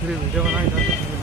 テレビではないかと思います。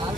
आप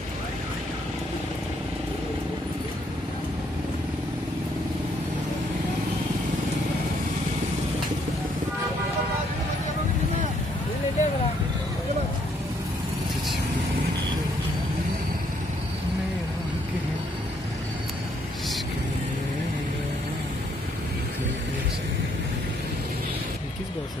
İkiz bası.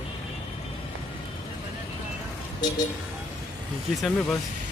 İkiz sen mi bas?